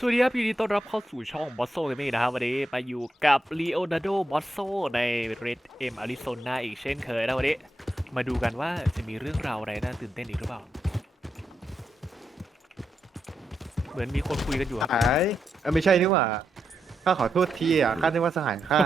สวัสดีครับยินดีต้อนรับเข้าสู่ช่องบอสโซเกมมิ่งนะครับวันนี้มาอยู่กับลีโอนาร์โดบอสโซใน Red M Arizona อีกเช่นเคยนะวันนี้ มาดูกันว่าจะมีเรื่องราวอะไรน่าตื่นเต้นอีกหรือเปล่า เหมือนมีคนคุยกันอยู่ครับหายเอ้ยไม่ใช่นี่หว่าข้าขอโทษทีอะข้านึกว่าสหายข้า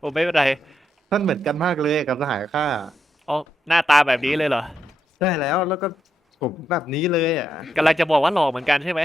โอ้ไม่เป็นไรท่านเหมือนกันมากเลยกับสหายข้าอ๋อหน้าตาแบบนี้เลยเหรอใช่แล้วแล้วก็ผมแบบนี้เลยอะกำลังจะบอกว่าหล่อเหมือนกันใช่ไหม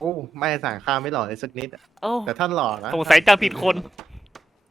โอ้ไม่สหายข้าไม่หล่อเลยสักนิดอะโอ้าแต่ท่านหล่อนะสงสัยจำผิดคน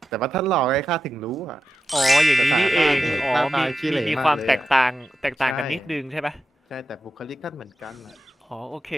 แต่ว่าท่านหล่อไงข้าถึงรู้อะ อ๋ออย่างนี้นี่เองอ๋อหน้ามีตาขี้เหร่มีมากความเลยอะแตกต่างแตกต่างกันใช่นิดนึงใช่ไหมใช่แต่บุคลิกท่านเหมือนกันอะอ๋อโอเค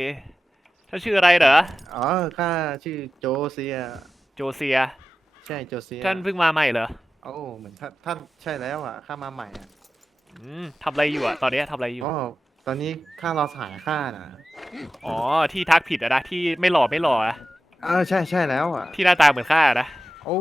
ท่านชื่ออะไรเหรออ๋อข้าชื่อโจเซีย โจเซีย ใช่โจเซียท่านเพิ่งมาใหม่เหรอโอ้เหมือนท่านท่านใช่แล้วอะข้ามาใหม่อะอืมทำอะไรอยู่อะตอนนี้ทำอะไรอยู่อ๋อ ตอนนี้ข้ารอสหายข้าน่ะอ๋อที่ทักผิดอะนะที่ไม่หล่อไม่หล่ออะเออใช่ใช่แล้วอะ ที่หน้าตาเหมือนข้าอะนะโอ้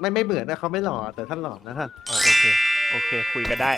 ไม่ไม่เหมือนนะเขาไม่หล่อแต่ท่านหล่อนะท่านอ๋อโอเคโอเค คุยกันได้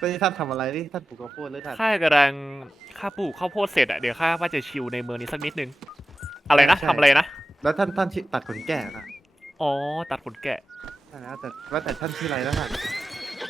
ตอนนี้ท่านทำอะไรนี่ท่านปลูกข้าวโพดหรือท่านข้ากำลังข้าปลูกข้าวโพดเสร็จอะเดี๋ยวข้าว่าจะชิลในเมืองนี้สักนิดนึง อะไรนะใช่ทำอะไรนะแล้วท่านท่านชื่อตัดขนแก่นะอ๋อตัดขนแกะใช่แล้วแต่ว่าแต่ท่านชื่ออะไรนะท่าน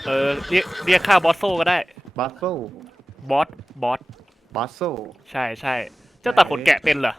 เออเรียกเรียกข้าบอสโซก็ได้บัสโซ บอสบอสบัสโซใช่ใช่เจ้าตัดขนแกะเป็นเหรอ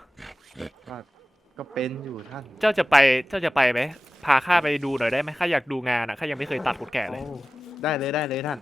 ก็เป็นอยู่ท่านเจ้าจะไปเจ้าจะไปไหมพาข้าไปดูหน่อยได้ไหมข้าอยากดูงานอะข้ายังไม่เคยตัดขนแกะเลย โอ้ได้เลยได้เลยท่าน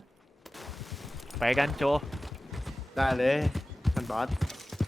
ไปกันโจได้เลย ท่านบอส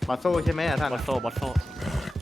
บัสโซใช่ไหมอะท่านบอสโซบอสโซ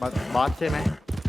บอสบอสใช่ไหม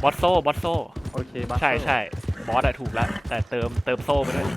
บอสโซบอสโซโอเคบัสโซใช่ใช่บอสอะถูกแล้วแต่เติมเติมโซ่ไปด้วย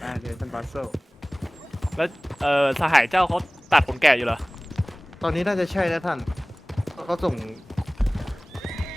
ได้เลยท่านบัสโซ เออสหายเจ้าเขา ตัดขนแกะอยู่เหรอ ตอนนี้น่าจะใช่แล้วท่านเขาเขาส่ง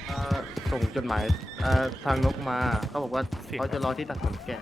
เอ่อส่งจดหมายเอ่อทางนกมาเขาบอกว่าเสียง เขาจะรอที่ตัดขนแกะ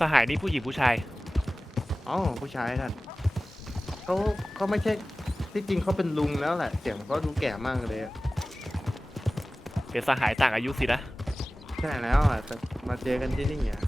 สหายนี่ผู้หญิงผู้ชาย อ๋อผู้ชายท่านเขาเขาไม่ใช่ที่จริงเขาเป็นลุงแล้วแหละเสียงเขาดูแก่มากเลยอะเป็นสหายต่างอายุสินะ ใช่แล้วอะแต่มาเจอกันที่นี่อะ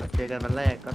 มาเจอกันวันแรกก็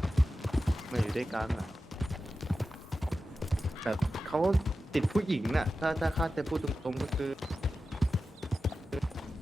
มาอยู่ด้วยกันอะแต่เขาติดผู้หญิงน่ะ ถ้าถ้าข้าจะพูดตรงๆก็คือ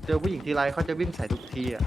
เจอผู้หญิงทีไรเขาจะวิ่งใส่ทุกทีอะ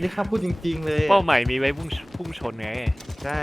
นี่ข้าพูดจริง ๆ เลยเป้าหมายมีไว้พุ่งพุ่งชนไง ใช่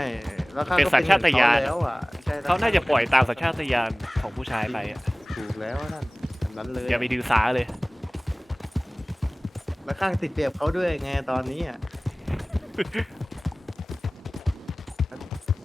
แล้วข้าเป็นก็สัญชาตญาณ เหมือนเขแล้วอะใช่แล้วเขาน่าจะปล่อยตามสัญชาตญาณของผู้ชายไปอะถูกแล้วท่านแบบนั้นเลยอย่าไปดื้อสาเลย แล้วข้างติดเปรียบเขาด้วยไงตอนนี้อะ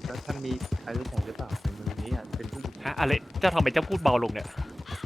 แล้วท่านมีใครรู้จักหรือเปล่าในเมืองนี้อะเป็นผู้หญิงฮะอะไรเจ้าทำไมเจ้าพูดเบาลงเนี่ย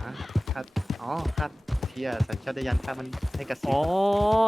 ฮะคัดอ๋อคัดเทียสัญชาตญาณข้ามันให้กระซิอ๋บอ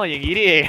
อย่างนี้นี่เอง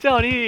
เจ้านี่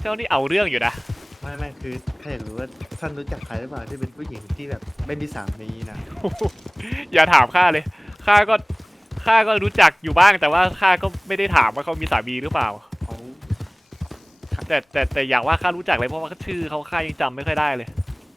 เจ้านี่เอาเรื่องอยู่นะไม่ไม่คือข้าอยากรู้ว่าท่านรู้จักใครหรือเปล่าที่เป็นผู้หญิงที่แบบไม่มีสามีนะอย่าถามข้าเลยข้าก็ข้าก็รู้จักอยู่บ้างแต่ว่าข้าก็ไม่ได้ถามว่าเขามีสามีหรือเปล่าเอา แต่แต่แต่อยากว่าข้ารู้จักเลยเพราะว่าชื่อเขาข้ายังจำไม่ค่อยได้เลย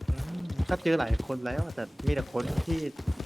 อืมข้าเจอหลายคนแล้วแต่มีแต่คนที่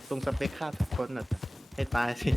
ตรงสเปคข้าทุกคนอะให้ตายสิ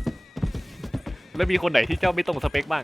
แล้วมีคนไหนที่เจ้าไม่ตรงสเปคบ้าง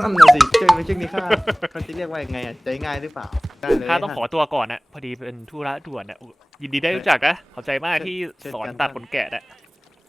นั่นเลยสิเจอในช่วงนี้ข้าเขาจะเรียกว่ายังไงอะใจง่ายหรือเปล่าได้เลยข้าต้องขอตัวก่อนนะพอดีเป็นธุระด่วนนะอุ๊ยยินดีได้รู้จักนะขอบใจมากที่สอนตัดขนแกะนะ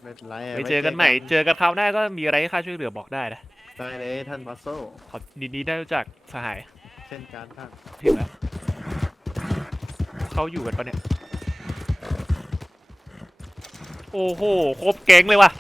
ไม่เป็นไรไปเจอกันใหม่ เจอกันคราวหน้าก็มีอะไรให้ข้าช่วยเหลือบอกได้นะได้เลยท่านบัสโซขอยินดีได้รู้จักสหาย เช่นกันท่านถึงแล้วเขาอยู่กันปะเนี่ย โอ้โห ครบแก๊งเลยว่ะ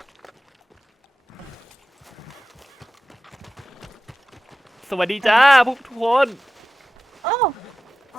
สวัสดีจ้าพวกทุกคนโอ้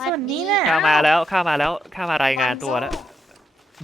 สวัสดีนะข้ามาแล้วข้ามาแล้วข้ามารายงานตัวแล้ว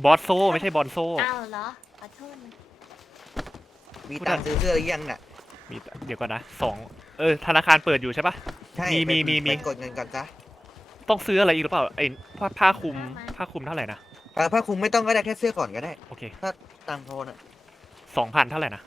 บอสโซไม่ใช่บอลโซ อ้าวเหรอขอโทษนะมีตังค์ซื้อเสื้อหรือยังน่ะมีเดี๋ยวก่อนนะสองเออธนาคารเปิดอยู่ใช่ปะ ใช่มีมีไปมีมี ไปกดเงินก่อนซะต้องซื้ออะไรอีกหรือเปล่าไอ้ผ้าผ้าคลุมผ้าคลุมเท่าไหร่นะเออผ้าคลุมไม่ต้องก็ได้แค่เสื้อก่อนก็ได้ โอเคตังค์พอน่ะสองพันเท่าไหร่นะ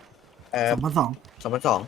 เออสองพันสองสองพันสอง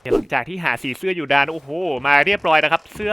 เดี๋ยวหลังจากที่หาสีเสื้ออยู่นานโอ้โหมาเรียบร้อยนะครับ เสื้อ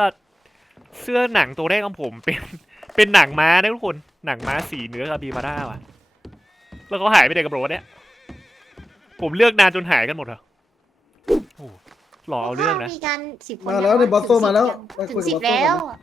เสื้อหนังตัวแรกของผมเป็นเป็นหนังม้านะทุกคนหนังม้าสีเนื้อคาบิบาร่าว่ะ แล้วเขาหายไปไหนกับโรวะเนี่ยผมเลือกนานจนหายกันหมดเหรอโอ้โห หล่อเอาเรื่องนะ มีการสิบมาแล้วเนี่ยบอสโซมาแล้วไปถึคุยงกับสิบบอสโซแล้วก่อน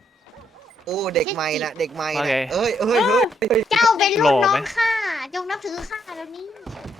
โอ้เด็กใหม่น่ะเด็กใหม่ว่าน่ะไงเอ้ยเอ้ยเฮ้ยเฮ้ยเจ้าเป็นลูหล่กอน้อไหมงข้าจงนับถือข้าแล้วนี้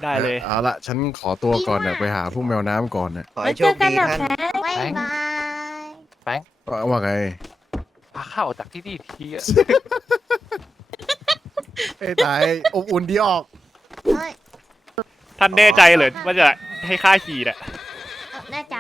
ได้เลย เอาละฉันขอตัวก่อนนะดีมาก ไปหาพวกแมวน้ำก่อนนะขอไว้ให้โชเจอคกันดีนะท่านแฟนบ๊ายบายว่าว่าไงพาข้าออกจากที่นี่ทีอะไอ้ตาย อบอุ่นดีออก เฮ้ยท่านแน่ใจเลยว่าจะให้ค่าขี่น่ะ เอาแน่ใจ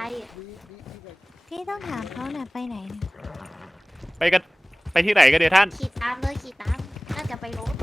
พี่ต้องถามเขาน่ะไปไหนน่ะไปกันไปที่ไหนกันเดี๋ยวท่าน ขี่ตามเลยขี่ตาม น่าจะไปรถ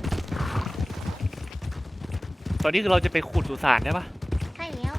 ตอนนี้คือเราจะไปขุดสุสานใช่ปะใช่แล้ว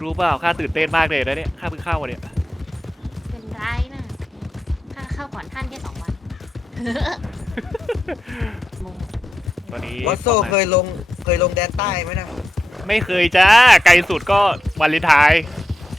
รู้เปล่าข้าตื่นเต้นมากเลยนะเนี่ยข้าเพิ่งเข้ามาเนี่ยเป็นไรนะข้าเข้าก่อนท่านแค่สองวันตอนนี้วอสโซเคยลงเคยลงแดนใต้ไหมนะไม่เคยจ้าไกลสุดก็วันเลนไทน์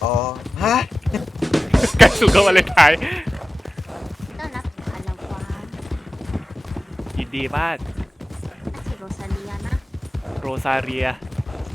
อ๋อ ฮะไกลสุดก็วันเลนไทน์ต้อนรับคาราควานยินดีมากน่าจะโรซาเลียนะโรซาเรีย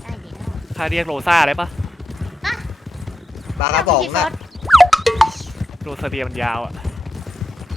ได้เดี๋ยวข้าเรียกโรซ่าได้ปะปลากระป๋องที่น่ะรถโรซาเรียมันยาวอะ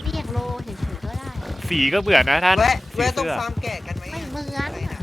เรียกโลเฉยๆก็ได้ สีก็เบื่อนะท่านแวะสีแวะตรงเสื้อฟาร์มแกะกันไหมไม่เหมือนไปอะนะ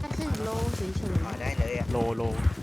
ถ้าคือโลเฉยอ๋อได้เลยอะ โลโลๆ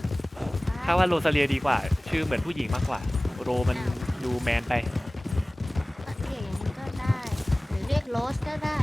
ถ้าว่าโรซาเรียดีกว่า ชื่อเหมือนผู้หญิงมากกว่า โรมันดูแมนไปเรียกอย่างนี้ก็ได้ หรือเรียกโรสก็ได้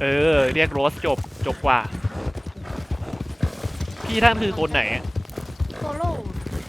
เออ เรียกโรสจบจบกว่า พี่ท่านคือคนไหนอะโกโล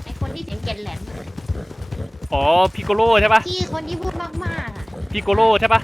ไอคนที่เสียงเก่นแหลมอะอ๋อพิโกโลใช่ปะที่คนที่พูดมากๆอะพิโกโลใช่ปะ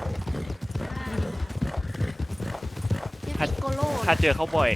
ชื่อพิโกโลข้าเจอเขาบ่อย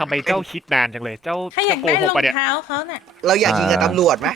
ทำไมเจ้าคิดนานจังเลย เจ้าถ้าอยาเจ้ากโกได้หรกองปะเนี่ย เท้าเขาน่ะเราอยากยิงกับอ่าตำรวจไหม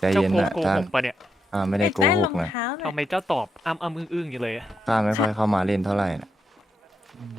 ใจเจ้าเย็นโกนะโกท่านหกปะเนี่ยข้าไม่อได้ยากโกได้หรอกงนะเท้าน่ะทำไมเจ้าตอบอ้ำอ้ำอึ้งอึ้งอยู่เลยอะข้าไม่ค่อยเข้ามาเล่นเท่าไหร่นะ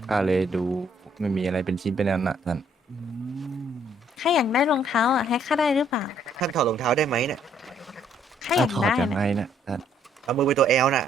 ข้าเลยดูไม่มีอะไรเป็นชิ้นเป็นอันนะท่านถ้าอยากได้รองเท้าอะให้ข้าได้หรือเปล่าท่านถอดรองเท้าได้ไหมเนี่ยข้าอข้ายากถอดได้ยังไงนะนะท่านเอามือไปตัวแอลน่ะ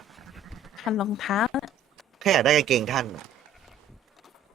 คันรองเท้าน่ะแค่อยากได้กางเกงท่าน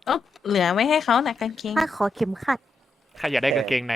เอ๊บเหลือไว้ให้เขาน่ะกางเกงถ้าขอเข็มขัด ข้าอยากได้กางเกงใน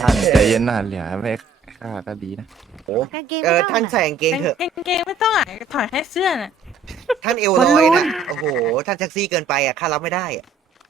ท่านใจเย็นนะเหลือไม่ข้าก็ดีนะกางเกงเอไม่อต้องท่านอะใส่กางเกงเถอะ กางเกงไม่ต้องอะถอดแค่เสื้อน่ะท่านเอวลอยน่ะโอ้โห ท่านแท็กซี่เกินไปอะข้ารับไม่ได้อะ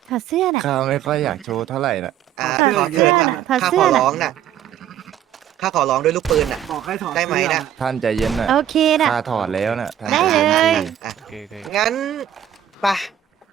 ถอดเสื้อน่ะ ข้าไม่ค่อยอยากโชว์เท่าไหร่นะอ่าถอดขอเสื้เชิอญน่ะค่ะถอดข้าเสื้ขออน่ะ ร้องน่ะข้าขอร้องด้วยลูกปืนน่ะ บอกให้ถอดได้ไหมเสื้อนะ ท่านใจเย็นนะโอเคน่ะ ข้าถอดแล้วนะท่านได้เลย อะโอเคโอเคงั้นไป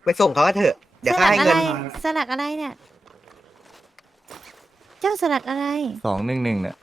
ไปส่งเขากันเถอะ เดี๋ยวสข้าลักให้อะเงิไรนสลักอะไรเนี่ย เจ้าสลักอะไรสองหนึ่งหนึ่งเนี่ย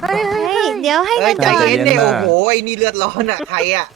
เฮ้ยเดี๋ยวให้เอ้เงิยนใจก่อนเย็นเนี่ยใจเย็นโอ้น่ะโหไอ้นี่เลือดร้อนอะใครอะ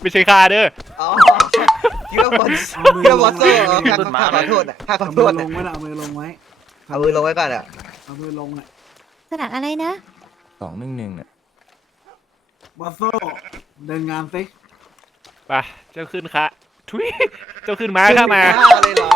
ไม่ใช่ข้าเด้อ อ๋อคิดว่าบอลเอามือคิดว่าบอลลโซ่งเหรอไว้ข้าข้าขอโทษอะข้าขอเอาโทมือษลอะงไว้นะเอามือลงไว้เอามือลงไว้ก่อนอะเอามือลงน่ะสลักอะไรนะ สองหนึ่งหนึ่งเนี่ย บอสโซ่เดินงานสิไปเจ้าขึ้นค่ะ ทุยเจ้าขึ้นม้าข้ามาขึ้นเลยเหรอ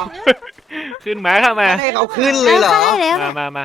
ขึ้นม้าข้ามา ให้เขาขึ้นเลยเหรอ ได้แล้วมาค่ะมามา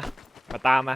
มาตามมา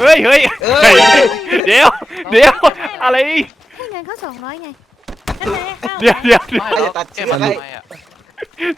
เฮ้ยเฮ้ยเอ้ย เดี๋ยว เดี๋ยว อะไร ให้เงินเขาสองร้อยไงใช่ไหมข้าเดี๋ยวเดี๋ยวไม่แล้วตัดเชืแกอก มันให้ทำไมอะ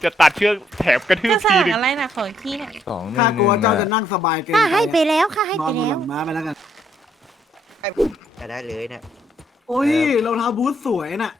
จะตัดเชือกแถบกระทืบเจ้าสทีลักหนึงอะไรน่ะขออีกทีเนี่ยสองหนึ่งข้าหกลันึ่วงเจ้าจะนะนั่งสบายเกินค่าไปให้ไปแล้วค่าให้นอไปนบนแล้หวลังม้าไปแล้วกัน จะได้เลยเนี่ย โอ้ยรองเท้าบูทสวยน่ะ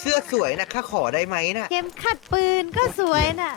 เสื้อสวยนะข้าขอได้ไหมนะเข็มขัดปืนก็สวยน่ะ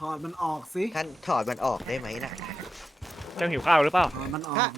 ถอดมันออกสิท่านถอดมันออกได้ไหมนะ เจ้าหิวข้าวหรือเปล่า ถอดมันออกฮะ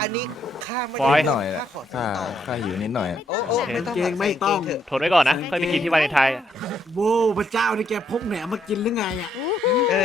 อันนี้ข้าไม่ฟอยได้นิดหน่อยนะข้าขอซื้ข้าอต่อข้าหิวนิดหน่อยโอ้โอ้โอเคไม่ต้องเกงไม่ต้องเถอะทนไว้ก่อนนะ ค่อยไปกินที่วาเลนไทน์โว้พระเจ้านี่แกพกแหนมมากินหรือไงอะเอ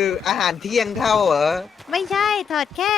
ออาหารเที่ยงเท่าเหรอไม่ใช่ถอดแค่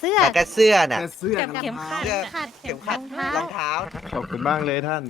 เสื้อแต่กระเสื้อน่ะ แกเสื้อเก็บกับเข็มรองขัเท้าดขัดเข็มขัดรองเท้ารองเท้าขอบคุณมากเลยท่าน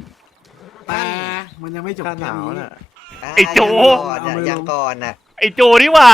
แต่มันยังไม่จบข้าหแค่นาวนี้ น่ะ ไอ้โจเอามือลงยังก่อนน่ะไอโจนี่หว่า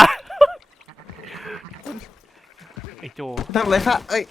ไอโจ ทำอะไรข้าเอ้ย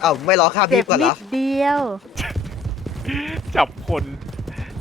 เอ้าไม่รอข้าพีบก่อนเหรอเดียว จับคน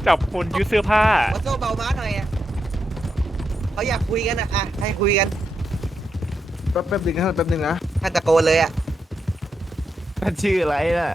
จับคนยึดเสื้อผ้า วัโซ่เบาม้าหน่อยอะเขาอยากคุยกันอะอะให้คุยกันแป๊บแป๊บหนึงนะแป๊บหนึงนะท่านตะโกนเลยอะท่านชื่ออะไรน่ะ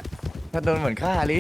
ท่านโดนเหมือนข้าลิ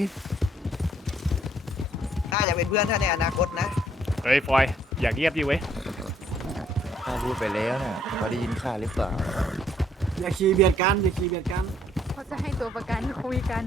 ข้าอยากเป็นเพื่อนท่านในอนาคตนะ เฮ้ยฟอยอยากเงียบดิเว้ยข้าพูดไปแล้วน่ะพอได้ยินข้าหรือเปล่าอย่าขี่เบียดกันอย่าขี่เบียดกันเขาจะให้ตัวประกันคุยกัน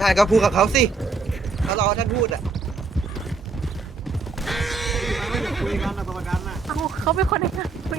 ท่านก็พูดกับเขาสิเขารอท่านพูดอะ อย่าคุยกันนะตัวประกันน่ะเอาเขาเป็นคนให้กันคุย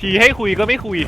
ทีให้คุยก็ไม่คุย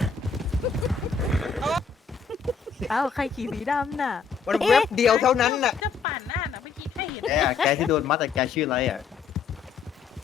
เอ้าใครขี่สีดำน่ะมันเว็บเดียวเท่านั้นน่ะ จะ แค่เห็นแกอะแกที่โดนมัดแต่แกชื่ออะไรอะ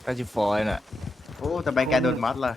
ก็ชื่อฟอยน่ะ โอ้แต่ใบแกโดนมัดล่ะ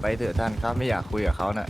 ไปเถอะท่านข้าไม่อยากคุยกับเขาน่ะ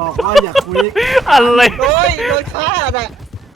บอกว่าอย่าคุยอะไรโอ้ยโดนฆ่าน่ะ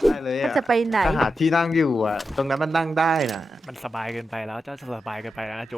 ได้เลยมันอะจะไปไหน ถ้าหาที่นั่งอยู่อะ ตรงนั้นมันนั่งได้น่ะ มันสบายเกินไปแล้วเจ้าจะสบายเกินไปแล้วนะโจ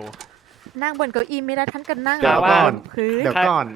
นั่งบนเก้าอี้ไม่ได้ท่านก็นั่งเดี๋ยวบก่อนนพื้นเดี๋ยวก่อน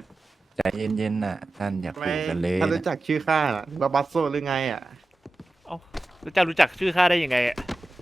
ใจเย็นๆน่ะ ท่านอย่าทำไมคุยกันเลยท่านรู้นะจักชื่อข้าน่ะว่าบัสโซหรือไงอะ แล้วเจ้ารู้จักชื่อข้าได้ยังไงอะ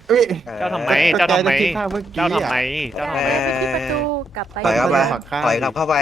เอ้ยเจ้าทำไมก็เจ้าทำไมแกจะชื่อข้าเมื่อกี้เจ้าทำไมอะเจ้าทำไปไม ไปที่ประตูกลับไปปล่อยเข้าไปขอข้าปล่อยกลับเข้าไป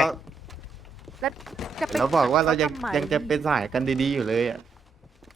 จะไปเราบอกว่าเรายังทำไมยังจะเป็นสหายกันดีๆอยู่เลยอะ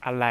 อะไร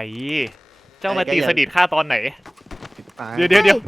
เจ้ามาไอ้แกตีอย่าสนิทข้าตอนไหนตายเดี๋ยวเดี๋ยวเดี๋ยว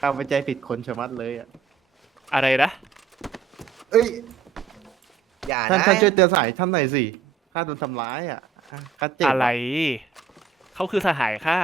ข้าไปใจผิดคนชะมัดเลยอะอะไรนะ เอ้ยอย่าท่านนะท่านช่วยเตือนสายท่านหน่อยสิข้าโดนทำร้ายอะข้าเจ็บอะไร เขาคือสหายข้า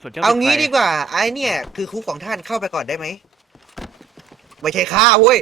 ส่วนเจ้าเอาป็นงี้ใครดีกว่าไอ้เนี่ย คือคุกของท่านเข้าไปก่อนได้ไหมไม่ใช่ฆ่าเว้ย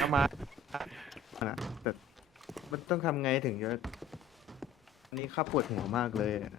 เอามาอะแต่มันต้องทำไงถึงจะอันนี้ข้าปวดหัวมากเลยอะ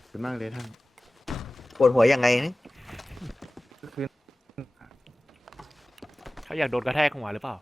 ขอบคุณมากเลยท่าน ปวดหัวยังไงนะก็คือเขาอยากโดนกระแทกหัวหรือเปล่า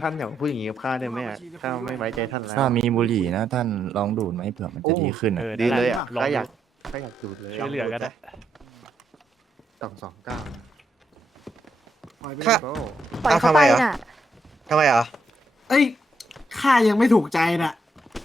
ท่านอย่ามาพูดอย่างนี้กับข้าได้ไหมอะข้าไม่ไว้ใจท่านแล้ว ถ้ามีบุหรี่นะ ท่านลองดูดไหมเผื่อมันจะดีขึ้นเอน่ะอดีนั่นเลยแหอะลองข้าอยากดูข้าอยากดูดเลยช่วยเหลือกันนะ สองสองเก้าปล่อยไปค่ะ โอ้ปล่อยเข้าเอาทำไมไปอะน่ะ ทำไมเหรอเอ้ยข้ายังไม่ถูกใจน่ะ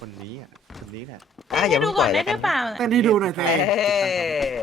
คนนี้อะคนนี้แหละอะอย่าดูเพิ่งปก่ล่ออนยได้แล้วหกัรืนอเปล่า เต้นให้ดูหน่อยเต้เอ้ย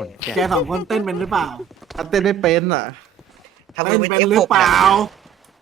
คนแก่แกสองคนเต้นเป็นหรือเปล่า อะเต้นไม่เป็นอะทำมืเต้อนเป็นเป็น F6 หรือเปล่า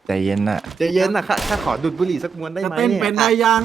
ใจเย็นน่ะใจเย็นนะข้าข้าขอดูดบุหรี่สักมวนได้จะไหมเต้นเนี่ยเป็นได้ยัง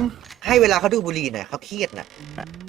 ให้เวลาเขาดูบุหรี่หน่อยเขาเครียดน่ะ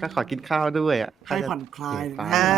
ข้าขอกินข้าวด้วยอะให้ข้าจะ ผ่อนคลายอ่าอ่า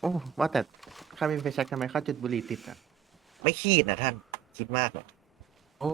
โอ้ว่าแต่ข้าเป็นไฟแช็กทำไมข้าจุดบุหรี่ติดอะไม่เครียดนะท่าน คิดมากหรอกโอ้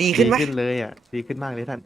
ดีขึ้นไหมขึ้นเลยอะดีขึ้นมากเลยท่าน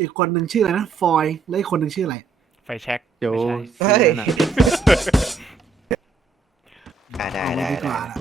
อีกคนหนึ่งชื่ออะไรนะ ฟอย แล้วอีกคนหนึ่งชื่ออะไร ไฟแช็กโจไม่ใช่เสียน่ะอ่าได้เอาได้ดีกได้ว่านะ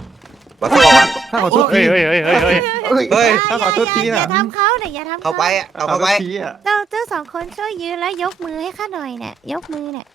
วัสดุข้าขอโทษเฮ้ทียเฮ้ยเฮ้ยเฮ้ยเฮ้ยเฮ้ยเฮ้ยข้าขอโทษทีอย่านะอย่าทำเขาเนี่ยอย่าทำเข้าไปอะเอาขอเข้าโทไปษทีอะเจ้าเจ้าสองคนช่วยยืนแล้วยกมือให้ข้าหน่อยเนี่ยยกมือเนี่ย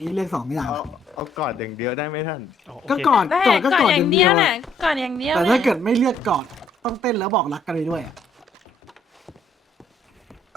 นี่เรียกสองอย่างเอาเอากอดอย่างเดียวได้ไหมท่านโอเคก็กอดได้กอดก็ก่กออนดอย่อาย่างงเดีเดียยววน่ะอะก่อนอย่างเดียวแต่น่ะถ้าเกิดไม่เลือกกอดต้องเต้นแล้วบอกรักกันไปด้วยอะ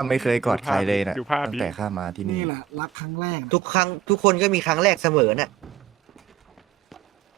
ไม่เคยกอดใครเลยน่ะดูภาพตั้งดีแต่ข้ามาที่นี่ นี่แหละรักครั้งแรกนะทุกครั้งทุกคนก็มีครั้งแรกเสมอน่ะ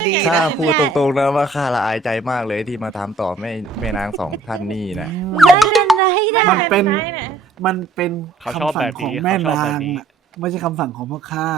ดีข้านะพูดตรงๆนะว่าข้าละอายใจมากเลยที่มาทำต่อแม่แม่นางสองท่านนี่นะ ไม่เป็นไรนะมันเป็นได้ะมันเป็นเขาชอบคำสั่แบงบของนี้แม่เขาชอบนาแบบงนี้ น่ะไม่ใช่คำสั่งของพวกข้า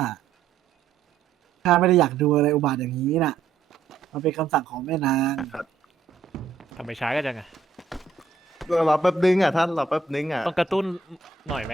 ข้าไม่ได้อยากดูอะไรอุบาทอย่างนี้น่ะ มันเป็นคำสั่งของแม่นาง ทำไมช้ากันจังอะ รอแป๊บนึงอะท่านรอแป๊บนึงอะต้องกระตุ้นหน่อยไหม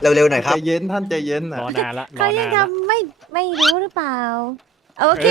เร็วๆหน่อยคใจรับ เย็นท่านใจเย็นรอะอนานละรเขาอยันางนละทำไม่ไม่รู้หรือเปล่า โอเค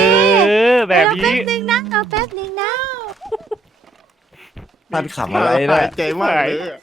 เออแบบรอแป๊นี้บนึงนะรอแป๊บนึงนะ ท่านขำอะไรนะใจมากเลยอะ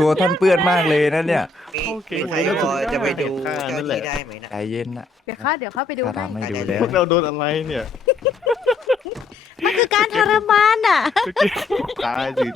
ตัวท่านเปื้อนมากเลยนะเนี่ย มีโอเค มีใครพอจะไปดูเจ้าหน้าที่ได้ไหมนะ ใจเย็นน่ะเดี๋ยวเขาเดี๋ยวเขาไปดูข้าให้ ทำให้ดูแล้วพวกเราโดนอะไรเนี่ย มันคือการทรมานอะ ตายสิ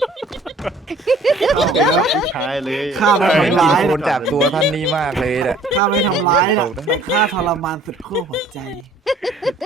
เอาแล้วผู้ชายเลยข้าไม่ไม่ทำมีร้ายคนจากตัวท่านนี่มากเลยน่ะ ข้าไม่ทำร้ายน่ะแต่ข้าทรมานสุดขั้วหัวใจ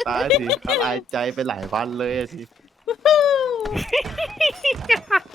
ตายสิเขาอายใจไปหลายวันเลยอะสิ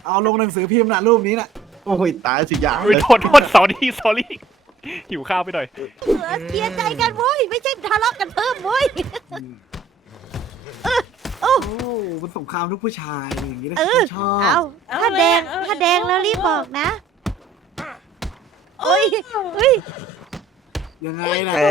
เอาลงหนังสือพิมพ์น่ะรูปนี้น่ะ โอ้ยตายสิอยากอุ้ยเลยโทษโทษสอรี่สอรี่หิวข้าวไปหน่อยเคลียร์ใจกันเว้ย ไม่ใช่ทะเลาะกันเพิ่มเว้ย โอ้มันสงครามทุกผู้ชายอย่างนี้นะเออ ชอบเอาถ้าแดงถ้าแดงแล้วรีบบอกนะโอ้ยเฮ้ย ยังไงน่ะเอ้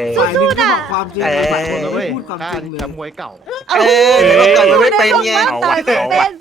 ยฝ่ายหนึงสู้ๆก็น่ะบอกความจริงเอ้ย ฝ่ายคนแล้ละวไม่เว้ยพูดความข้าจริงเลยทำมวยเก่า เอ้ยเมื่อก่อนมันไม่เป็นไง เอาต่วะอยไม่เป็น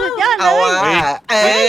สุดยอดเลเอายอะเอ้ย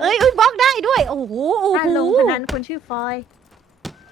เอ้ยยอุ้ยบล็อกได้ด้วย โอ้โหโอ้ถ้าโหลงคนนั้นคนชื่อฟอย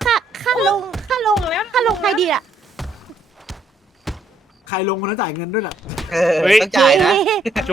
ค่าค่าลงค่าลงแล้วค่าลงใครดีอะใค รลงคนนั้นจ่ายเงินด้วยแหละเออต้องจ่ายนะ โจ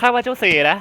ข้าว่าเจ้าเสนะ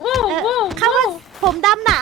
เออค่าว่าผมดำน่ะ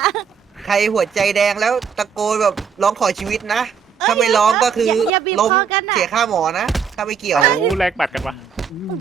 ใครหัวใจแดงแล้วตะโกนแบบร้องขอชีวิตนะ ถ้าไม่ร้องก็คืออย่าอย่าบีบล้มคอกันน่ะเสียค่าหมอนะ ถ้าไม่เกี่ยว โอ้แลกบัตรกันวะอืม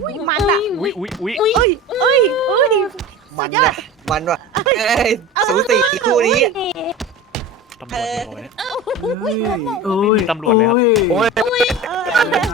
อุ้ยมันอะอุ้ยอุ้ยอุ้ยอุ้ยอุ้ยอุ้ยอุ้ย มันสุดยอว่ะดมันว่ะเอ้ยสูสีคู่นี้ตำรวจเนี่ยบอกเลยเฮ้ยโอ้ยมีตำรวจเลยครับ โอ้ยเออ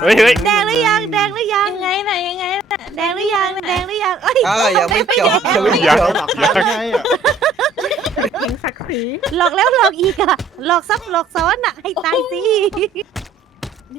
เฮ้ยเฮ้ยแดงหรือยังแดงหรือยังยังไงน่ะยังไงน่ะแดงหรือยังแดงหรือยังเอ้ยเออยังไม่จบยังไม่ยังจบยังไงอะยิงศักดิ์ศรีหลอกแล้วหลอกอีกอะหลอกซ้ำหลอกซ้อนอะให้ตายสิ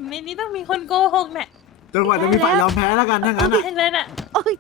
ในนี้ต้องมีคนโกหกเนี่ยจนกว่าจะมีฝ่ายยอมแพ้แล้วกันถ้างั้นอะใช่เลยน่ะโอ้ย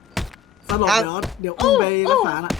สลบเดี๋ยวเดี๋ยวอุ้มไปรักษาน่ะ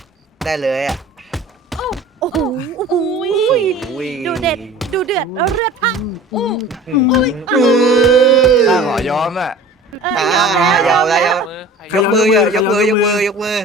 ได้เลยอะโโอ้ยดูเด็ดดูเดือดเลือดพังอืมอุ้ยข้าขอยอมอะเออยอมแล้วยอมแล้วยอมมือยกมือยกมือยกมือยกมือ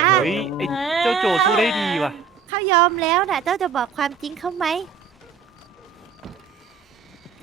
อะเฮ้ยไอ้เจ้าโจสู้ได้ดีว่ะเขายอมแล้วนะเจ้าจะบอกความจริงเขาไหม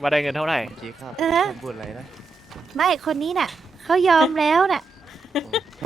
ว่าได้เงินเท่าไหร่จีครับเออผมพูดอะไรนะไม่คนนี้น่ะเขายอมแล้วน่ะ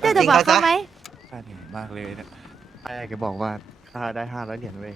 เจ้าจะบอกเขาไหมข้าเหนื่อยมากเลยนะไอ้แกบอกว่า ถ้าได้ห้าร้อยเหรียญเว้ย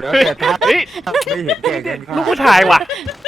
แล้วแต่ท่านเฮ้ยไม่เห็นแก่เงินข้าลูกผู้ชายว่ะ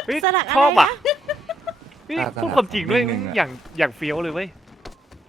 เฮ้ยสลักอะไรชอบว่ะนะ เฮ้ยอ่าสลักพูดความจริงด้วยนิดนึงอะ อย่างอย่างเฟี้ยวเลยเว้ย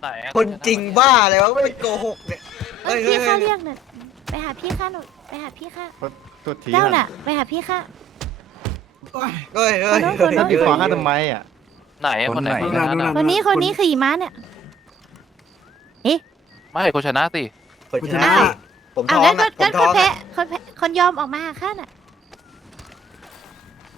ไหนอะคนจริงบ้าเลยวะไม่โกหกเนี่ยเออพี่ข้าเรียกน่ะไปหาพี่ข้าหน่อยไปหาพี่ข้าตัวทีเจ้าน่ะ ไปหาพี่ข้าโอ้ยเฮ้ยเฮ้ยขอโทษขอโทษท่านบีบคอข้าทำไมอะไหนอะคนไหนคนคไหนนนั้นอะคนนี้คนนี้ขี่ม้าเนี่ย ไม่คนชนะสิคนชนะสิผมอ้าท้วองงั้นก็อะผงั้มนท้อนงคแพ้อะคนแพ้คนยอมออกมาหาข้าน่ะ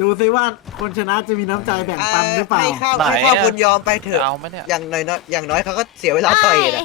ดูซิว่าคนชนะจะมีน้ำใจแบ่งปันหรือเปล่า ให้ข้าวให้ข้าวคนยอมไปเถอะ เอาไหมเนี่ย อย่างน้อยน้อยอย่างน้อยเขาก็เสียเวลาต่อยนะ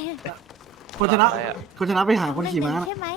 คนชนะ อะไรอะ คนชนะไปหาคนขี่ม้าไเห็น่ะใช่ไหม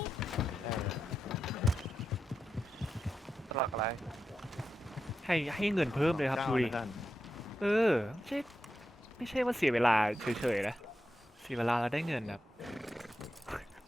เออสลักอะไรให้ให้เงินเพิ่มเลยครับดูดิท่านเออไม่ใช่ไม่ใช่ว่าเสียเวลาเฉยๆนะเสียเวลาแล้วได้เงินแบบ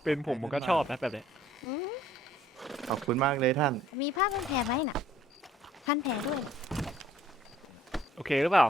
เป็นผมผมก็ชอบนะแบบเนี้ยอืมขอบคุณมากเลยท่าน มีผ้าพันแผลไหมน่ะ พันแผลด้วย โอเคหรือเปล่า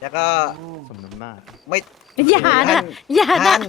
แล้วก็สมน้ำหน้า อย่านะ อย่านะ ท่าน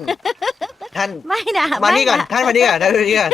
ท่านไม่นะมานี่ก่อนไะท่านมานี่ก่อนท่านมานี่ก่อน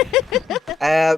เออ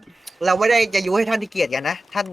เราไม่ได้จะยุให้ท่านที่เกียรติกันนะ ท่าน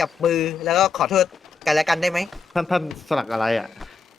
จับมือแล้วก็ขอโทษ กันและกันได้ไหมท่านท่านสลักอะไรอะ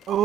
โอ้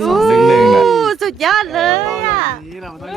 โอ้หนึ่งหนึ่งน่ะ สุดยอดเลยอะอย่างนี้เราต้อง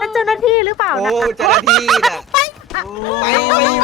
นั่นเจ้าหน้าที่หรือเปล่าโอ้นะเจ้าหน้าที่น่ะโอ้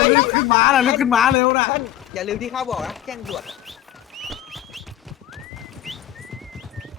ยลุกขึ้นม้าแล้วลุกขึ้นม้าเร็วนะท่านอย่าลืมที่ข้าบอกนะแจ้งด่วน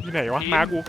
ที่ไหนวะมากู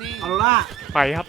ดีเอาโลล่าไปครับ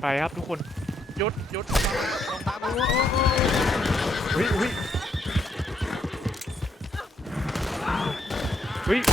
ไปครับทุกคนยศยศลงมาลงมาเฮ้ยเฮ้ย ฮ้ย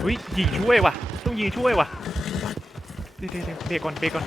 เฮ้ยยิงช่วยว่ะ ต้องยิงช่วยว่ะเดี๋ยวเดี๋ยวเดี๋ยวเบรกก่อนเบรกก่อน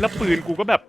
แล้วปืนกูก็แบบ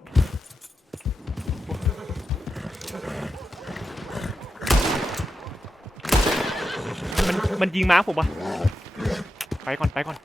มันมันยิงม้าผมว่ะไปก่อนไปก่อน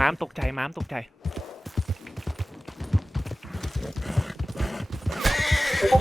ม้ามตกใจม้ามตกใจ ไป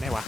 ไหนวะ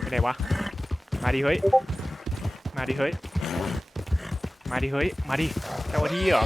ไปไหนวะ มาดิเฮ้ย มาดิเฮ้ย มาดิเฮ้ย มาดิ เจ้าที่เหรอ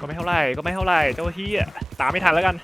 ก็ไม่เท่าไหร่ก็ไม่เท่าไหร่เจ้าที่อะตามไม่ทันแล้วกัน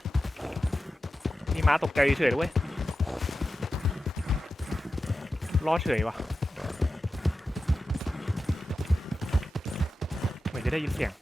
นี่ม้าตกใจเฉยๆด้วยรอดเฉยวะ ได้ยินเสียง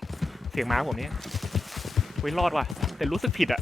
เสียงม้าผมเนี่ยเว้ยรอดว่ะ แต่รู้สึกผิดอะ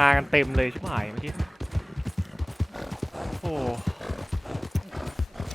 มากันเต็มเลยชิบหายเมื่อกี้ โอ้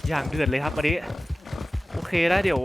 อย่างเดือดเลยครับวันนี้ โอเคแล้วเดี๋ยว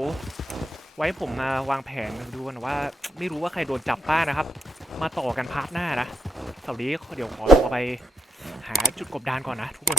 ไว้ผมมาวางแผนดูกันว่า ไม่รู้ว่าใครโดนจับบ้างนะครับ มาต่อกันพาร์ทหน้านะสำหรับนี้เดี๋ยวขอตัวไปหาจุดกบดานก่อนนะทุกคน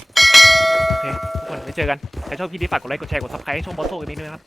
เคทุกคนไปเจอกัน ใครชอบคลิปนี้ฝากกดไลค์ กดแชร์ กดซับสไครต์ให้ช่องบอสโซกันนิด้วยนะครับ